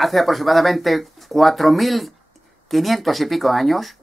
hace aproximadamente 4.500 y pico años,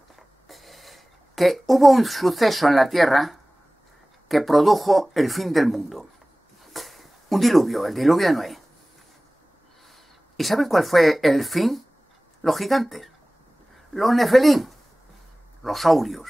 que hubo un suceso en la Tierra que produjo el fin del mundo. Un diluvio, el diluvio de Noé. ¿Y saben cuál fue el fin? Los gigantes, los nefelín, los saurios.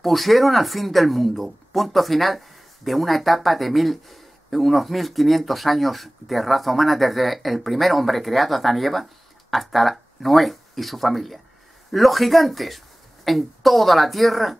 Pusieron al fin del mundo, punto final de una etapa de mil, unos 1500 años de raza humana, desde el primer hombre creado, Adán y Eva, hasta Noé y su familia. Los gigantes en toda la tierra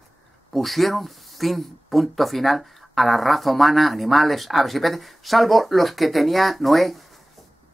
pusieron fin, punto final a la raza humana, animales, aves y peces, salvo los que tenía Noé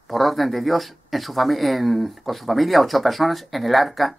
por orden de Dios en su con su familia, ocho personas, en el arca,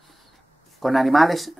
con animales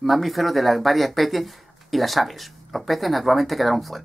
mamíferos de las varias especies y las aves. Los peces naturalmente quedaron fuera.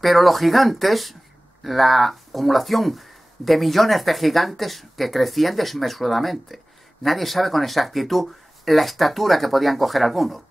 Pero los gigantes, la acumulación de millones de gigantes que crecían desmesuradamente. Nadie sabe con exactitud la estatura que podían coger algunos.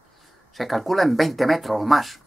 Se calcula en 20 metros o más.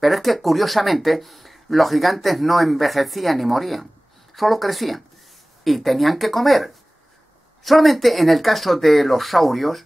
Pero es que, curiosamente, los gigantes no envejecían ni morían, solo crecían y tenían que comer. Solamente en el caso de los saurios,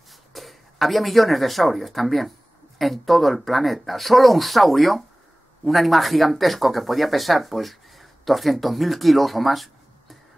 había millones de saurios también en todo el planeta. Solo un saurio, un animal gigantesco que podía pesar pues 200.000 kilos o más,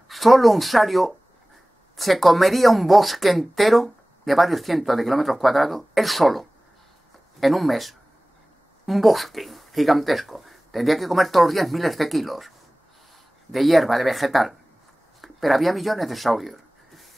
solo un saurio se comería un bosque entero de varios cientos de kilómetros cuadrados, él solo, en un mes. Un bosque gigantesco. Tendría que comer todos los días miles de kilos de hierba, de vegetal. Pero había millones de saurios.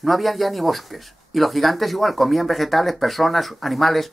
No había ya ni bosques. Y los gigantes igual comían vegetales, personas, animales.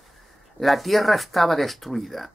La tierra estaba destruida.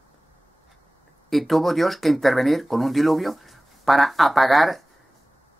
Y tuvo Dios que intervenir con un diluvio para apagar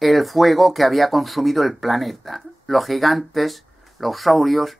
el fuego que había consumido el planeta. Los gigantes, los saurios,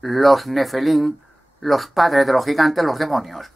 los nefelín, los padres de los gigantes, los demonios.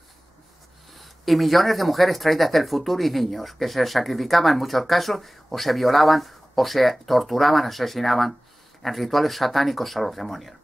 Y millones de mujeres traídas del futuro y niños, que se sacrificaban en muchos casos, o se violaban, o se torturaban, asesinaban en rituales satánicos a los demonios.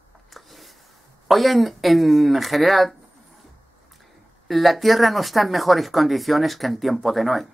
Hoy en, en general, la Tierra no está en mejores condiciones que en tiempo de Noé.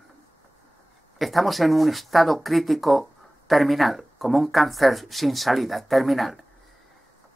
Estamos en un estado crítico terminal, como un cáncer sin salida, terminal.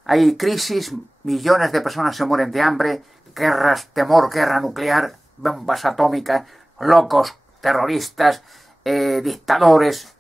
Hay crisis, millones de personas se mueren de hambre, guerras, temor, guerra nuclear, bombas atómicas, locos, terroristas, eh, dictadores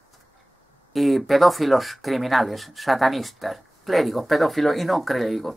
y pedófilos criminales, satanistas, clérigos, pedófilos y no clérigos.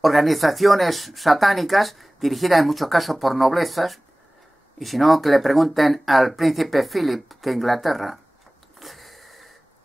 Organizaciones satánicas dirigidas en muchos casos por noblezas, y si no, que le pregunten al príncipe Philip de Inglaterra,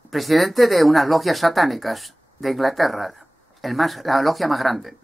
presidente de unas logias satánicas, de Inglaterra, el más, la logia más grande,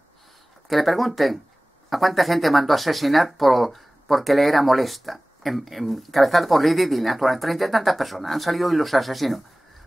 que le pregunten a cuánta gente mandó asesinar por, porque le era molesta. Encabezado por Lady Di, naturalmente, treinta y tantas personas. Han salido hoy los asesinos.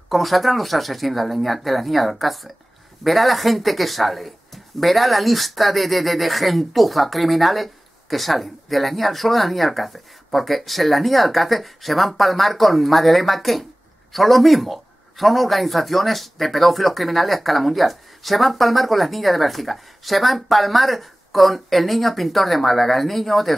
Como saldrán los asesinos de, la de las Alcácer, verá la gente que sale, verá la lista de, de, de, gentuza criminales que salen de la niña, solo de las niñas Alcácer. Porque las niñas Alcácer se van a palmar con Madeleine McCain. Son los mismos. Son organizaciones de pedófilos criminales a escala mundial. Se va a empalmar con las niñas de Bélgica. Se va a empalmar con el niño pintor de Málaga, el niño de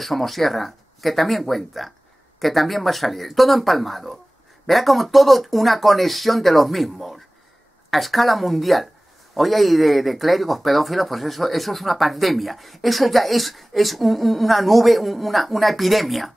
Somosierra, que también cuenta, que también va a salir. Todo empalmado. Verá como todo una conexión de los mismos, a escala mundial. Hoy hay de, clérigos pedófilos, pues eso, eso es una pandemia. Eso ya es, es una nube, una, una epidemia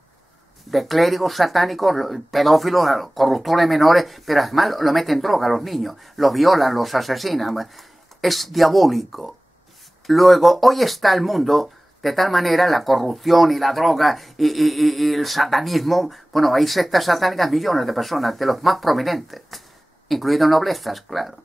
de clérigos satánicos, pedófilos, corruptores menores, pero además lo meten droga a los niños, los violan, los asesinan. Es diabólico. Luego, hoy está el mundo de tal manera, la corrupción y la droga y, el satanismo, bueno, hay sectas satánicas millones de personas, de los más prominentes, incluidos noblezas, claro,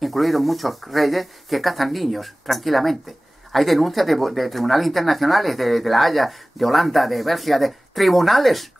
incluidos muchos reyes que cazan niños tranquilamente. Hay denuncias de, tribunales internacionales, de, La Haya, de Holanda, de Bélgica, de tribunales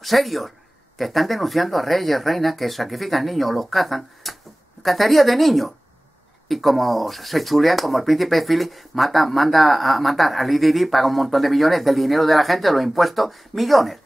serios que están denunciando a reyes, reinas que sacrifican niños, los cazan. Cacería de niños. Y como se chulean, como el príncipe Philip mata, manda a matar a Lidiri, paga un montón de millones del dinero de la gente, de los impuestos, millones.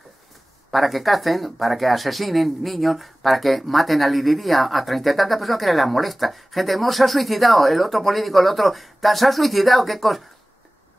Para que cacen, para que asesinen niños, para que maten a Lidiri a treinta y tantas personas que les molesta. Gente, no se ha suicidado, el otro político, el otro, se ha suicidado, qué cosa.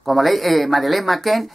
Como ley, eh, Madeleine McCain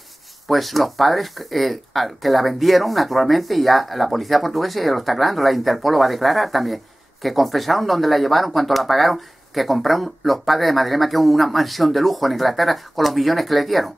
pues los padres eh, que la vendieron, naturalmente, y ya la policía portuguesa ya lo está aclarando, la Interpol lo va a declarar también, que confesaron dónde la llevaron, cuánto la pagaron, que compraron los padres de Madre que una mansión de lujo en Inglaterra con los millones que le dieron.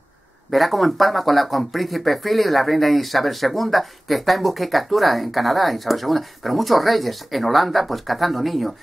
Verá como en Palma con la con Príncipe Philip, la reina Isabel II, que está en busca y captura en Canadá, Isabel II. Pero muchos reyes en Holanda, pues cazando niños,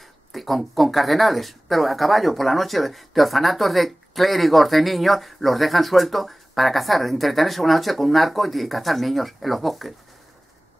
con, con cardenales, pero a caballo, por la noche, de orfanatos de clérigos de niños, los dejan sueltos para cazar, entretenerse una noche con un arco y cazar niños en los bosques.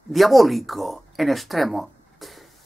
Diabólico en extremo.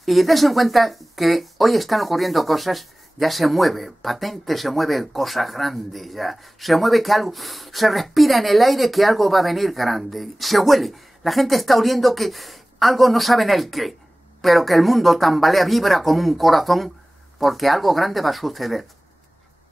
Y des en cuenta que hoy están ocurriendo cosas, ya se mueve, patente se mueve cosas grandes, ya. Se mueve que algo, se respira en el aire que algo va a venir grande. Se huele. La gente está oliendo que algo no saben el qué, pero que el mundo tambalea, vibra como un corazón, porque algo grande va a suceder.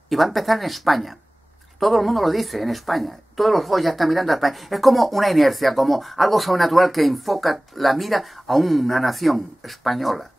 Y va a empezar en España. Todo el mundo lo dice en España. Todos los ojos ya están mirando a España. Es como una inercia, como algo sobrenatural que enfoca la mira a una nación española.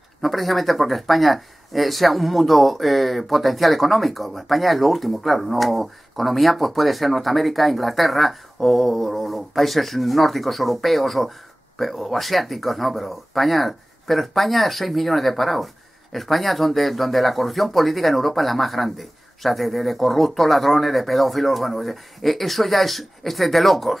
No precisamente porque España eh, sea un mundo eh, potencial económico. España es lo último, claro. No, economía pues puede ser Norteamérica, Inglaterra o, los países nórdicos europeos o, asiáticos, ¿no? Pero España, pero España es 6 millones de parados. España es donde, donde la corrupción política en Europa es la más grande o sea, de, corruptos, ladrones, de pedófilos, bueno, e, eso ya es, este de locos.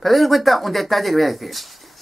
Pero ten en cuenta un detalle que voy a decir.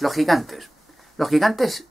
Los gigantes. Los gigantes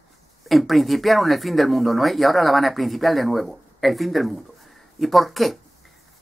en principiaron el fin del mundo, ¿no? Y ahora la van a principiar de nuevo, el fin del mundo. ¿Y por qué?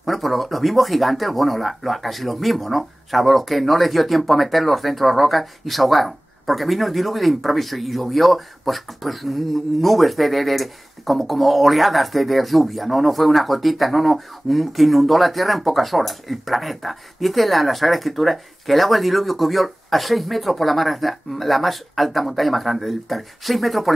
Bueno, pues los, mismos gigantes, bueno, casi los mismos, ¿no? Salvo los que no les dio tiempo a meterlos dentro de rocas y se ahogaron porque vino el diluvio de improviso y llovió pues, pues nubes de, de, como, como oleadas de, lluvia, ¿no? No fue una gotita, no, no, que inundó la Tierra en pocas horas, el planeta. Dice la, la Sagrada Escritura que el agua del diluvio cubrió a 6 metros por la, mar, la más alta montaña más grande del 6 metros por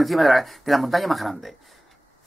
encima de la, de la montaña más grande.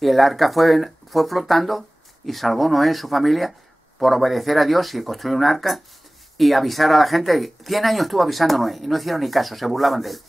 Y el arca fue, fue flotando y salvó Noé y su familia por obedecer a Dios y construir un arca y avisar a la gente. 100 años estuvo avisando Noé y no hicieron ni caso, se burlaban de él.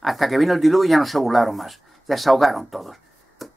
Hasta que vino el diluvio ya no se burlaron más, ya se ahogaron todos.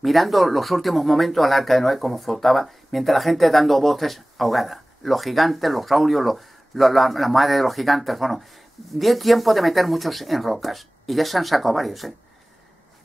Mirando los últimos momentos al arca de Noé como flotaba, mientras la gente dando voces ahogada. Los gigantes, los saurios, la, madre de los gigantes, bueno, dio tiempo de meter muchos en rocas y ya se han sacado varios. ¿eh?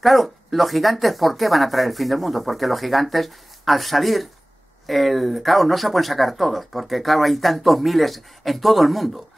Claro, los gigantes, ¿por qué van a traer el fin del mundo? Porque los gigantes, al salir el, claro, no se pueden sacar todos, porque claro, hay tantos miles en todo el mundo.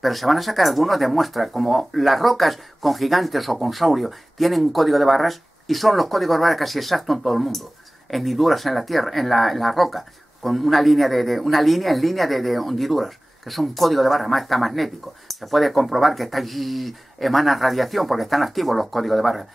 Pero se van a sacar algunos de muestra, como las rocas con gigantes o con saurio tienen un código de barras y son los códigos de barras casi exactos en todo el mundo. hendiduras en la tierra, en la, en la roca, con una línea de, una línea en línea de, de, hundiduras, que son un código de barras, más está magnético. Se puede comprobar que está allí, emana radiación porque están activos los códigos de barras.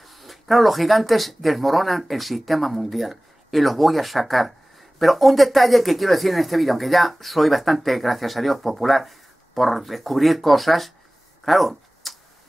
Claro, los gigantes desmoronan el sistema mundial y los voy a sacar pero un detalle que quiero decir en este vídeo, aunque ya soy bastante, gracias a Dios, popular por descubrir cosas, claro,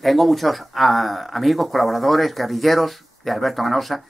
tengo muchos ah, amigos, colaboradores, guerrilleros de Alberto Ganosa,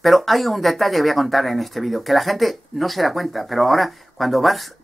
pero hay un detalle que voy a contar en este vídeo, que la gente no se da cuenta, pero ahora cuando vas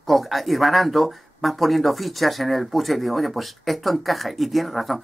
irvanando, vas poniendo fichas en el puzzle y digo, oye, pues esto encaja y tienes razón.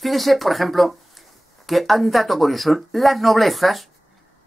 Fíjese, por ejemplo, que hay un dato curioso, las noblezas,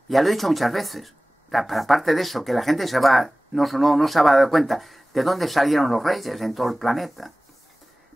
ya lo he dicho muchas veces, aparte de eso, que la gente se va, no, no, no se va a dar cuenta de dónde salieron los reyes en todo el planeta.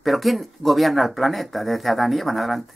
Pero ¿quién gobierna el planeta desde Adán y Eva en adelante?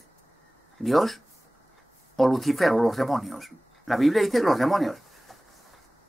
¿Dios o Lucifer o los demonios? La Biblia dice los demonios.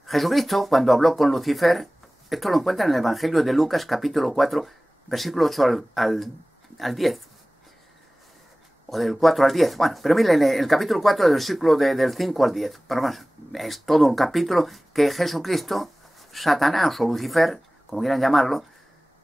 Jesucristo, cuando habló con Lucifer, esto lo encuentra en el Evangelio de Lucas capítulo 4, versículo 8 al, al, al 10 o del 4 al 10. Bueno, pero miren, el capítulo 4 del versículo del 5 al 10. Pero más, es todo un capítulo que Jesucristo, Satanás o Lucifer, como quieran llamarlo,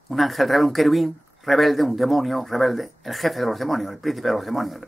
un ángel rebelde, un querubín rebelde, un demonio rebelde, el jefe de los demonios, el príncipe de los demonios.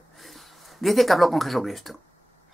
Dice que habló con Jesucristo.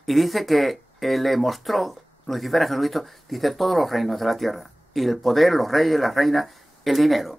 Y dice que le mostró, Lucifer a Jesucristo, dice todos los reinos de la tierra. Y el poder, los reyes, las reinas, el dinero.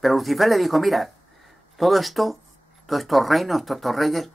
Pero Lucifer le dijo, mira, todo esto todos estos reinos, todos estos reyes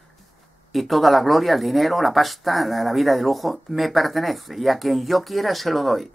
y toda la gloria, el dinero, la pasta, la, vida de lujo, me pertenece y a quien yo quiera se lo doy.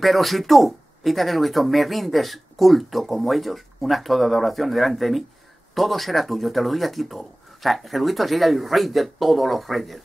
Pero si tú, dice Jesucristo, me rindes culto como ellos, un acto de adoración delante de mí, todo será tuyo, te lo doy a ti todo. O sea, Jesucristo sería el rey de todos los reyes.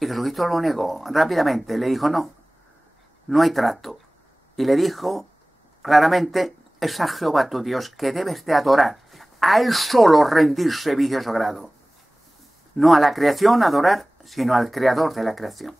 Y Jesucristo lo negó rápidamente, le dijo, no, no hay trato. Y le dijo claramente, es a Jehová tu Dios que debes de adorar a Él solo rendir servicio sagrado. No a la creación adorar sino al creador de la creación.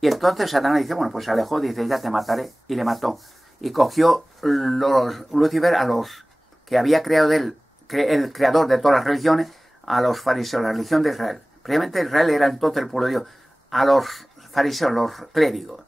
Y entonces Satanás dice, bueno, pues se alejó, dice, ya te mataré, y le mató. Y cogió los, Lucifer a los que había creado él, el creador de todas las religiones, a los fariseos, la religión de Israel. Previamente Israel era entonces el pueblo de Dios. A los fariseos, los clérigos.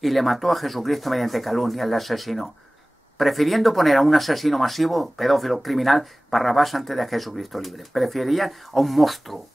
Y le mató a Jesucristo mediante calumnia, le asesinó. Prefiriendo poner a un asesino masivo, pedófilo, criminal, Barrabás antes de a Jesucristo libre. Preferían a un monstruo.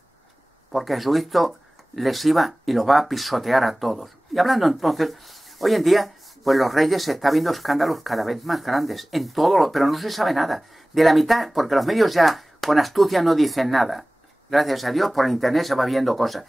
Porque Jesucristo les iba y los va a pisotear a todos. Y hablando entonces, hoy en día, pues los reyes se está viendo escándalos cada vez más grandes, en todo lo, pero no se sabe nada. De la mitad, porque los medios ya con astucia no dicen nada. Gracias a Dios, por internet se va viendo cosas.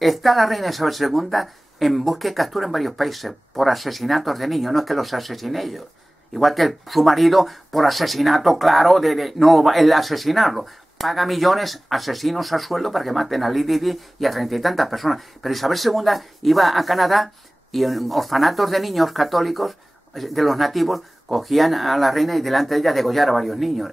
Está la reina Isabel II en búsqueda y captura en varios países por asesinatos de niños, no es que los asesine ellos. Igual que su marido por asesinato, claro, de, no el asesinarlo. Paga millones asesinos al sueldo para que maten a Lidi y a treinta y tantas personas. Pero Isabel II iba a Canadá y en orfanatos de niños católicos, de los nativos, cogían a la reina y delante de ella degollar a varios niños,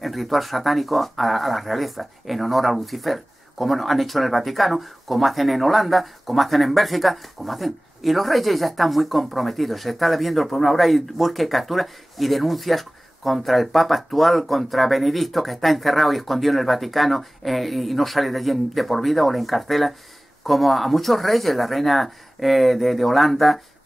en ritual satánico a, a la realeza, en honor a Lucifer como han hecho en el Vaticano, como hacen en Holanda, como hacen en Bélgica, como hacen. Y los reyes ya están muy comprometidos. Se está viendo el problema. Ahora hay búsqueda y captura y denuncias contra el Papa actual, contra Benedicto, que está encerrado y escondido en el Vaticano eh, y no sale de allí de por vida o le encarcela, como a muchos reyes, la reina eh, de, Holanda,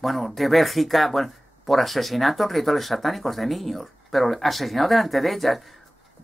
bueno, de Bélgica, bueno, por asesinatos rituales satánicos de niños, pero asesinado delante de ellas.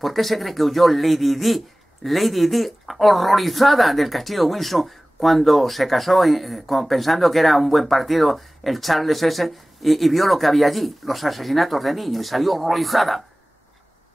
¿Por qué se cree que huyó Lady Di? Lady Di, horrorizada del castillo Windsor, cuando se casó eh, pensando que era un buen partido el Charles ese, y, vio lo que había allí, los asesinatos de niños, y salió horrorizada.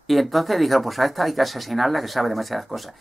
Y entonces dijeron, pues a esta hay que asesinarla, que sabe demasiadas cosas.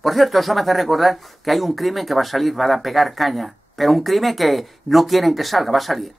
Por cierto, eso me hace recordar que hay un crimen que va a salir, va a pegar caña, pero un crimen que no quieren que salga, va a salir.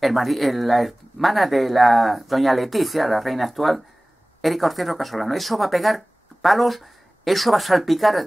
El, la hermana de la doña Leticia, la reina actual, Erika Ortero Casolano, eso va a pegar palos, eso va a salpicar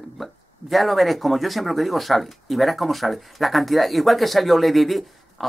ya lo veréis, como yo siempre lo que digo, sale. Y verás cómo sale. La cantidad, igual que salió Lady Di,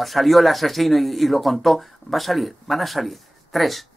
salió el asesino y, lo contó, va a salir, van a salir. Tres.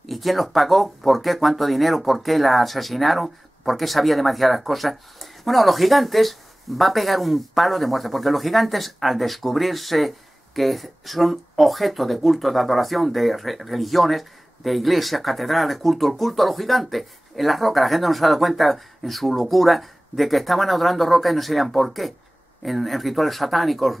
¿Y quién los pagó? ¿Por qué? ¿Cuánto dinero? ¿Por qué la asesinaron? ¿Por qué sabía demasiadas cosas? Bueno, los gigantes va a pegar un palo de muerte, porque los gigantes, al descubrirse que son objetos de culto, de adoración, de religiones, de iglesias, catedrales, culto, el culto a los gigantes, en las rocas, la gente no se ha dado cuenta en su locura de que estaban adorando rocas y no sabían por qué. En, rituales satánicos,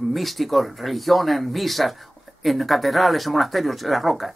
místicos, religiones, misas, en catedrales, en monasterios, las rocas.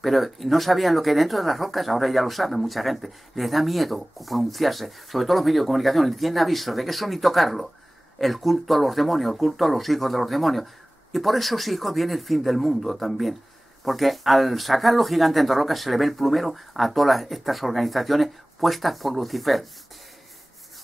Pero no sabían lo que dentro de las rocas, ahora ya lo saben mucha gente. Les da miedo pronunciarse, sobre todo los medios de comunicación, les tienen aviso de que eso ni tocarlo. El culto a los demonios, el culto a los hijos de los demonios. Y por esos hijos viene el fin del mundo también. Porque al sacar los gigantes entre rocas se le ve el plumero a todas estas organizaciones puestas por Lucifer.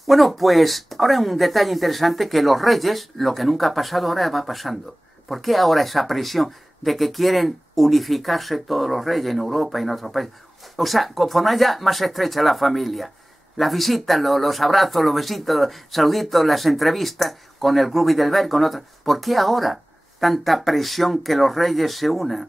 Bueno, pues ahora un detalle interesante que los reyes, lo que nunca ha pasado ahora va pasando. ¿Por qué ahora esa presión de que quieren unificarse todos los reyes en Europa y en otros países? O sea, conformar ya más estrecha la familia. Las visitas, los, abrazos, los besitos, los saluditos, las entrevistas con el Club Idelberg, con otros. ¿Por qué ahora tanta presión que los reyes se unan?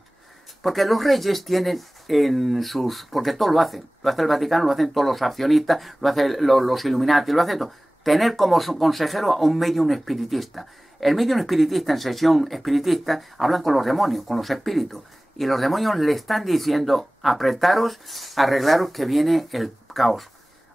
Porque los reyes tienen en sus... porque todo lo hacen, lo hace el Vaticano, lo hacen todos los accionistas, lo hacen los, Illuminati, lo hacen todo. Tener como consejero a un medium espiritista. El medium espiritista en sesión espiritista hablan con los demonios, con los espíritus. Y los demonios le están diciendo, apretaros, arreglaros que viene el caos.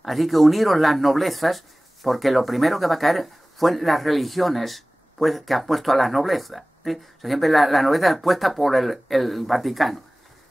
Así que uniros las noblezas, porque lo primero que va a caer fue las religiones pues, que ha puesto a las noblezas. ¿eh? siempre la, nobleza puesta por el, el Vaticano.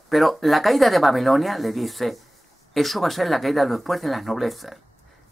Pero la caída de Babilonia, le dice, eso va a ser la caída después de las noblezas.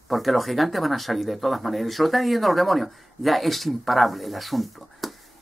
Porque los gigantes van a salir de todas maneras. Y se lo están diciendo los demonios. Ya es imparable el asunto.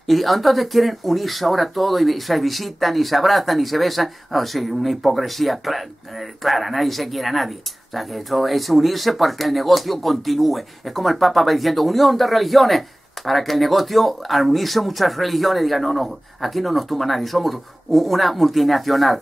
Y entonces quieren unirse ahora todo y se visitan y se abrazan y se besan. Oh, sí, una hipocresía eh, clara, nadie se quiere a nadie. O sea, que esto es unirse porque el negocio continúe. Es como el Papa va diciendo, unión de religiones, para que el negocio, al unirse muchas religiones, diga, no, no, aquí no nos tumba nadie, somos una multinacional.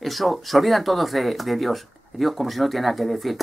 Eso, se olvidan todos de, Dios, Dios como si no tiene nada que decir.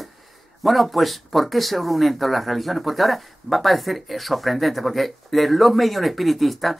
Bueno, pues, ¿por qué se unen todas las religiones? Porque ahora va a parecer eh, sorprendente, porque los medios espiritistas,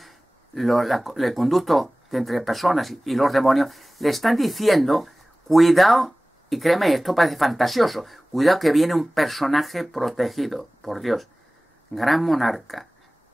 el conducto entre personas y los demonios, le están diciendo, cuidado, y créeme, esto parece fantasioso, cuidado que viene un personaje protegido por Dios, gran monarca,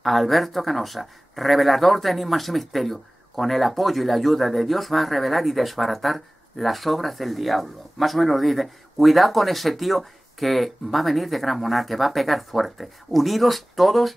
Alberto Canosa, revelador de enigmas y misterios, con el apoyo y la ayuda de Dios va a revelar y desbaratar las obras del diablo. Más o menos dice, cuidado con ese tío que va a venir de gran monarca, va a pegar fuerte. Uniros todos,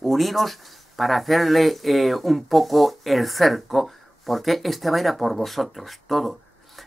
uniros para hacerle eh, un poco el cerco, porque este va a ir a por vosotros, todo.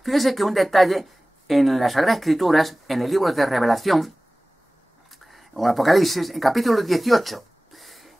Fíjese que un detalle en las Sagradas Escrituras, en el libro de Revelación, o Apocalipsis, en capítulo 18.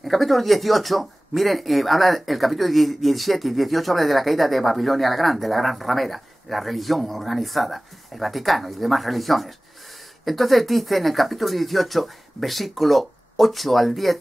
En capítulo 18, miren, eh, habla el capítulo 17 y 18 habla de la caída de Babilonia la Gran, de la Gran Ramera, la religión organizada, el Vaticano y demás religiones. Entonces dice en el capítulo 18, versículo 8 al 10,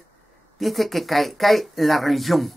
dice que cae, la religión,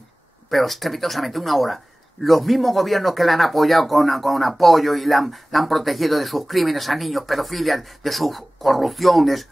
pero estrepitosamente, una hora. Los mismos gobiernos que la han apoyado con, con apoyo y la han, protegido de sus crímenes a niños, pedofilias, de sus corrupciones,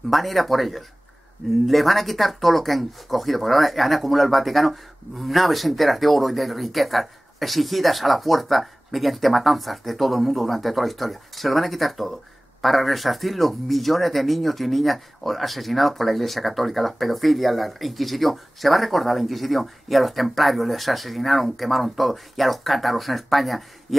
van a ir a por ellos. Les van a quitar todo lo que han cogido, porque ahora han acumulado el Vaticano naves enteras de oro y de riquezas, exigidas a la fuerza mediante matanzas de todo el mundo durante toda la historia. Se lo van a quitar todo para resarcir los millones de niños y niñas asesinados por la Iglesia Católica, las pedofilias, la Inquisición. Se va a recordar la Inquisición y a los templarios les asesinaron, quemaron todo, y a los cátaros en España, y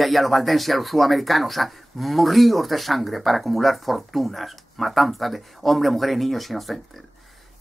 a, los valdenses a los sudamericanos, o ríos de sangre para acumular fortunas, matanzas de hombres, mujeres niños inocentes.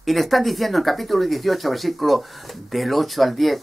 Y le están diciendo en capítulo 18, versículo del 8 al 10,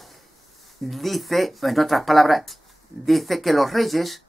dice, en otras palabras, dice que los reyes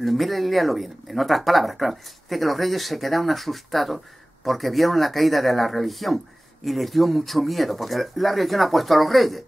miren, léalo bien, en otras palabras, claro, dice que los reyes se quedaron asustados porque vieron la caída de la religión y les dio mucho miedo, porque la religión ha puesto a los reyes.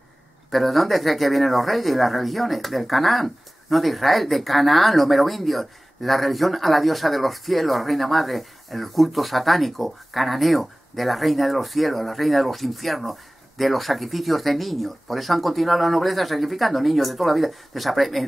Pero ¿de dónde cree que vienen los reyes y las religiones? Del Canaán, no de Israel, de Canaán, los merovindios. La religión a la diosa de los cielos, reina madre, el culto satánico, cananeo, de la reina de los cielos, la reina de los infiernos, de los sacrificios de niños. Por eso han continuado la nobleza sacrificando niños de toda la vida.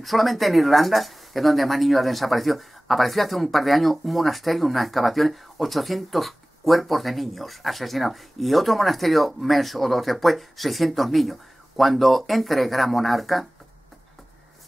Solamente en Irlanda, que es donde más niños han desaparecido, apareció hace un par de años un monasterio, una excavación, 800 cuerpos de niños asesinados. Y otro monasterio mes o dos después, 600 niños. Cuando entre Gran Monarca,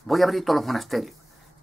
voy a abrir todos los monasterios.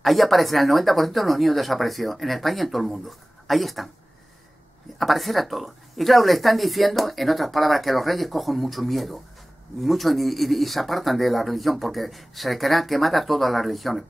Ahí aparecerá el 90% de los niños desaparecidos, en España y en todo el mundo. Ahí están. Aparecerá todo. Y claro, le están diciendo, en otras palabras, que los reyes cogen mucho miedo mucho y, se apartan de la religión porque se querrán quemar a todas las religiones.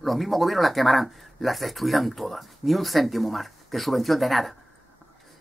Los mismos gobiernos las quemarán, las destruirán todas, ni un céntimo más, que subvención de nada.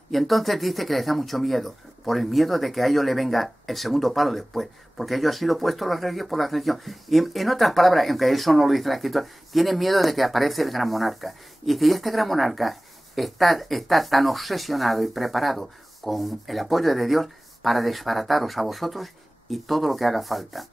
Y entonces dice que les da mucho miedo, por el miedo de que a ellos le venga el segundo palo después, porque ellos han sido puestos los reyes por la religión. Y en otras palabras, aunque eso no lo dice la escritura, tienen miedo de que aparece el gran monarca. Y si este gran monarca está, tan obsesionado y preparado con el apoyo de Dios para desbarataros a vosotros y todo lo que haga falta.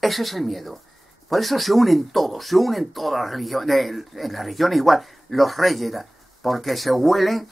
Ese es el miedo. Por eso se unen todos, se unen todas las religiones, en las religiones igual, los reyes, porque se huelen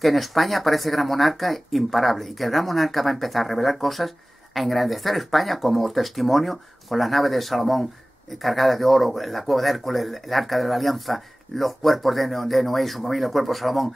que en España aparece gran monarca imparable y que el gran monarca va a empezar a revelar cosas, a engrandecer España como testimonio con las naves de Salomón eh, cargadas de oro, la cueva de Hércules, el arca de la alianza, los cuerpos de, Noé y su familia, el cuerpo de Salomón,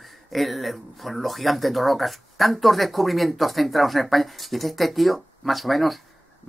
los gigantes de rocas, tantos descubrimientos centrados en España. Dice, este tío, más o menos,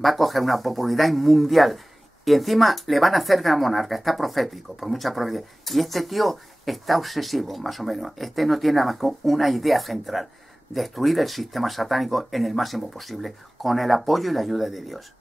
va a coger una popularidad mundial. Y encima le van a hacer gran monarca, está profético, por muchas profecías. Y este tío está obsesivo, más o menos. Este no tiene nada más que una idea central, destruir el sistema satánico en el máximo posible, con el apoyo y la ayuda de Dios.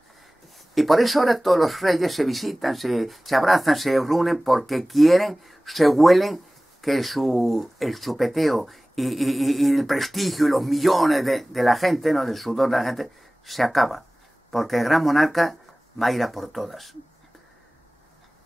Y por eso ahora todos los reyes se visitan, se, abrazan, se reúnen porque quieren, se huelen que su, el chupeteo y, el prestigio y los millones de, la gente, ¿no? del sudor de la gente, se acaba. Porque el gran monarca va a ir a por todas.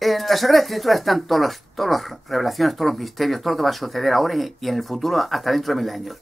En la Sagrada Escritura están todas las revelaciones, todos los misterios, todo lo que va a suceder ahora y en el futuro hasta dentro de mil años.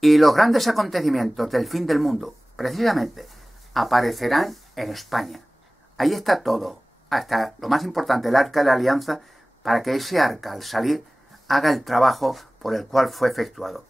Y los grandes acontecimientos del fin del mundo, precisamente, aparecerán en España. Ahí está todo, hasta lo más importante, el arca de la alianza, para que ese arca al salir haga el trabajo por el cual fue efectuado.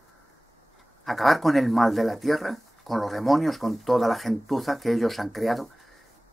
Acabar con el mal de la tierra, con los demonios, con toda la gentuza que ellos han creado,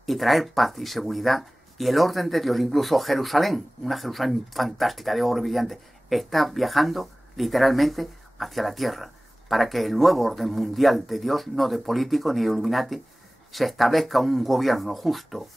y traer paz y seguridad y el orden de Dios, incluso Jerusalén, una Jerusalén fantástica de oro brillante, está viajando literalmente hacia la tierra, para que el nuevo orden mundial de Dios, no de político ni de Illuminati, se establezca un gobierno justo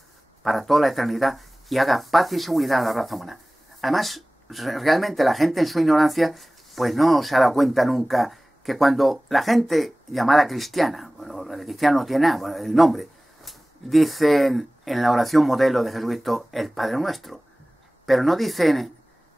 para toda la eternidad y haga paz y seguridad a la raza humana. Además, realmente la gente en su ignorancia pues no se ha dado cuenta nunca que cuando la gente llamada cristiana, bueno, el cristiano no tiene nada, el nombre, dicen en la oración modelo de Jesucristo el Padre Nuestro, pero no dicen,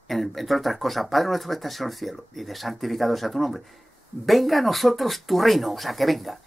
entre otras cosas, Padre Nuestro que estás en el cielo, dice, santificado sea tu nombre, venga a nosotros tu reino, o sea, que venga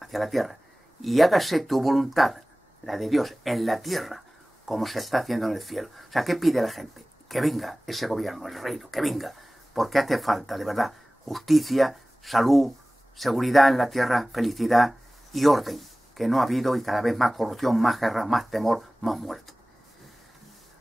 hacia la tierra, y hágase tu voluntad, la de Dios, en la tierra, como se está haciendo en el cielo. O sea, ¿qué pide la gente? Que venga ese gobierno, el reino, que venga, porque hace falta, de verdad, justicia, salud, seguridad en la tierra, felicidad y orden, que no ha habido y cada vez más corrupción, más guerra, más temor, más muerte.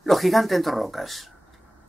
Los gigantes dentro de rocas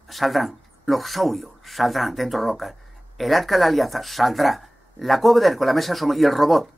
saldrán, los saurios saldrán dentro de rocas, el arca de la alianza saldrá, la cobre con la mesa y el robot,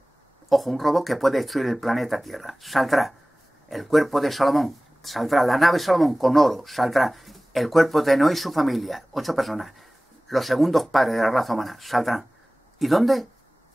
ojo, un robot que puede destruir el planeta Tierra, saldrá, el cuerpo de Salomón saldrá, la nave Salomón con oro saldrá, el cuerpo de Noé y su familia, ocho personas, los segundos padres de la raza humana saldrán. ¿Y dónde?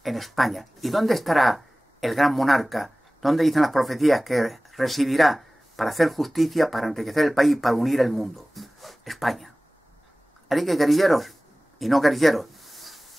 En España. ¿Y dónde estará el gran monarca? ¿Dónde dicen las profecías que residirá para hacer justicia, para enriquecer el país, para unir el mundo? España. Así que guerrilleros y no guerrilleros,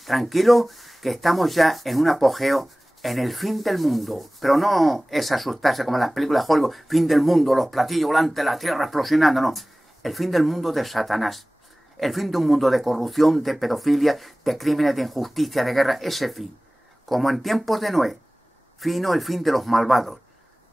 tranquilo que estamos ya en un apogeo en el fin del mundo, pero no es asustarse como en las películas de Hollywood, fin del mundo, los platillos volantes, la tierra explosionando, no. El fin del mundo de Satanás el fin de un mundo de corrupción, de pedofilia, de crímenes, de injusticia, de guerra, ese fin. Como en tiempos de Noé, fino el fin de los malvados.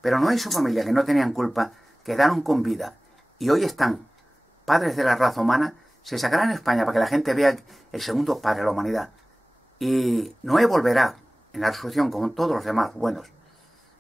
Pero Noé y su familia, que no tenían culpa, quedaron con vida. Y hoy están, padres de la raza humana, se sacarán en España para que la gente vea el segundo padre de la humanidad. Y Noé volverá en la resurrección como todos los demás buenos.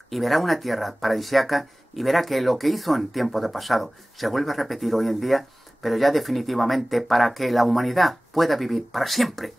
Y verá una tierra paradisiaca y verá que lo que hizo en tiempos de pasado se vuelve a repetir hoy en día pero ya definitivamente para que la humanidad pueda vivir para siempre,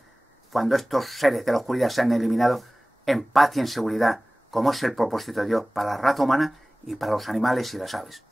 cuando estos seres de la oscuridad sean eliminados, en paz y en seguridad, como es el propósito de Dios para la raza humana y para los animales y las aves.